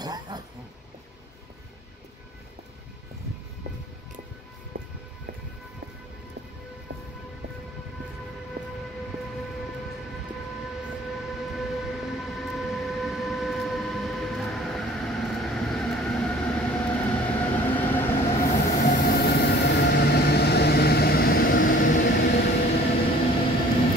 Yeah.